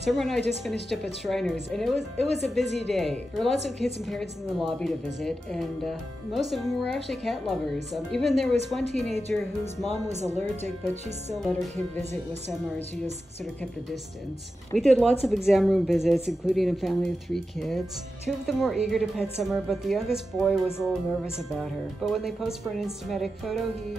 Summer and I just finished up at Shriners, and it was it was a busy day. There were lots of kids and parents in the lobby to visit, and uh, most of them were actually cat lovers. Um, even there was one teenager whose mom was allergic, but she still let her kid visit with Summer. She just sort of kept a distance. We did lots of exam room visits, including a family of three kids. Two of them were eager to pet Summer, but the youngest boy was a little nervous about her. But when they posed for an Instamatic photo, he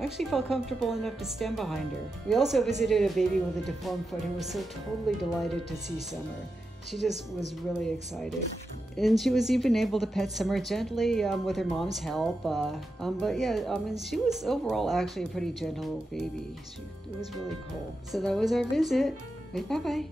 actually felt comfortable enough to stand behind her. We also visited a baby with a deformed foot who was so totally delighted to see Summer. She just was really excited. And she was even able to pet Summer gently um, with her mom's help. Uh, um, but yeah, I mean, she was overall actually a pretty gentle baby. She, it was really cool. So that was our visit. Bye bye.